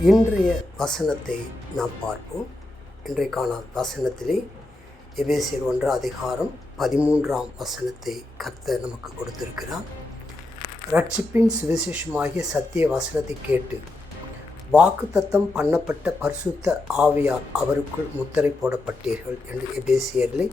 இன்றைய வசனத்தை நாம் பார்ப்போம். இன்றைக்கான வசனத்திலே எபேசியர் ஒன்று அதிகாரம் பதிமூன்றாம் வசனத்தை கர்த்தர் நமக்கு கொடுத்திருக்கிறார். ரட்சிப்பின் சுவிசேஷமாகிய சத்திய வசனத்தை கேட்டு வாக்குத்தத்தம் பண்ணப்பட்ட பரிசுத்த ஆவியால் அவருக்குள் முத்திரை போடப்பட்டீர்கள் என்று எபேசியரில்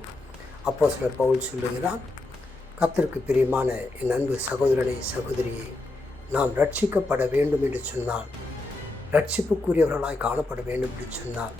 அப்போ சிலர் பவுல் சொல்லுகிறார். கர்த்தருக்கு பிரியமான என் அன்பு சகோதரனை சகோதரியை நாம் ரட்சிக்கப்பட வேண்டும் என்று சொன்னால் ரட்சிப்புக்குரியவர்களாய் காணப்பட வேண்டும் என்று சொன்னார்.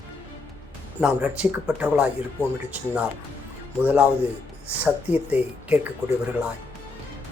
நாம் ரட்சிக்கப்பட்டவர்களாய் இருப்போம் என்று சொன்னார். முதலாவது சத்தியத்தை கேட்கக்கூடியவர்களாய்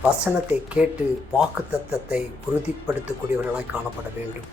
வசனத்தை கேட்டு வாக்கு தத்தத்தை உறுதிப்படுத்தக்கூடியவர்களாய் காணப்பட வேண்டும்.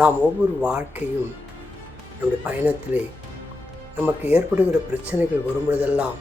நாம் ஒவ்வொரு வாழ்க்கையும் நம்முடைய பயணத்திலே நமக்கு ஏற்படுகிற பிரச்சனைகள் வரும்பொழுதெல்லாம்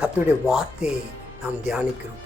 கத்துடைய வார்த்தையை நாம் தியானிக்கிறோம்.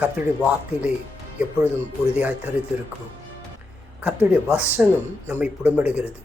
கத்துடைய வார்த்தையிலே எப்பொழுதும் உறுதியாய் தரித்திருக்கிறோம். கத்துடைய வசனம் நம்மை புடமிடுகிறது.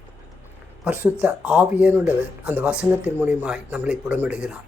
பரிசுத்த ஆவியனுடைய அந்த வசனத்தின் மூலியமாய் நம்மளை புடமிடுகிறார்.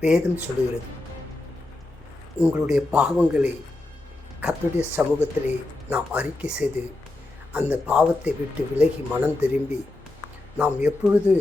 வேதம் சொல்லுகிறது உங்களுடைய பாவங்களை கத்துடைய சமூகத்திலே நாம் அறிக்கை செய்து அந்த பாவத்தை விட்டு விலகி மனம் திரும்பி நாம் எப்பொழுது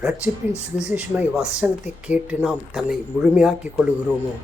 ரட்சிப்பின் சுவிசேஷமாய் வசனத்தை கேட்டு நாம் தன்னை முழுமையாக்கி கொள்கிறோமோ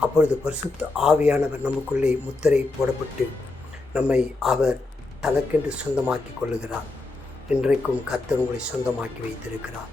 அப்பொழுது பரிசுத்த ஆவியானவர் நமக்குள்ளே முத்திரை போடப்பட்டு நம்மை அவர் தனக்கென்று சொந்தமாக்கி கொள்ளுகிறார். இன்றைக்கும் கத்தர் உங்களை சொந்தமாக்கி வைத்திருக்கிறார்.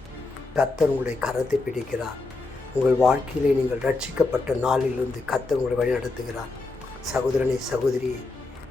கத்தர் உங்களுடைய கரத்தை பிடிக்கிறார். உங்கள் வாழ்க்கையிலே நீங்கள் ரட்சிக்கப்பட்ட நாளிலிருந்து கத்தர் உங்களை வழிநடத்துகிறார். சகோதரனை சகோதரியை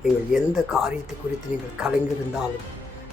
நீங்கள் எந்த காரியத்தை குறித்து நீங்கள் கலங்கியிருந்தாலும்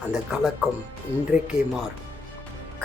அந்த கலக்கம் இன்றைக்கே மாறும்.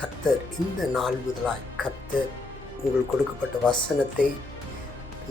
கத்தர் இந்த நாள் முதலாய் கத்தர் உங்களுக்கு கொடுக்கப்பட்ட வசனத்தை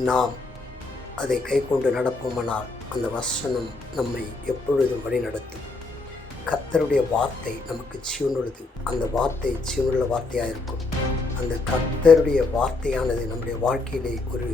நாம் அதை கை கொண்டு நடப்போமானால் அந்த வசனம் நம்மை எப்பொழுதும் வழிநடத்தும். கர்த்தருடைய வார்த்தை நமக்கு சீனுள்ளது அந்த வார்த்தை சீனுள்ள வார்த்தையாக இருக்கும். அந்த கத்தருடைய வார்த்தையானது நம்முடைய வாழ்க்கையிலே ஒரு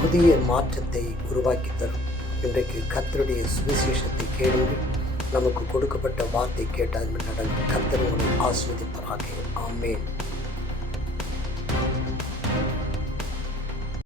புதிய மாற்றத்தை உருவாக்கி தரும். இன்றைக்கு கத்தருடைய சுவிசேஷத்தை கேளுங்கள். நமக்கு கொடுக்கப்பட்ட வார்த்தை கேட்டால் நடக்கும் கத்தர் உங்களை ஆஸ்வதிப்பாராக ஆமேன்.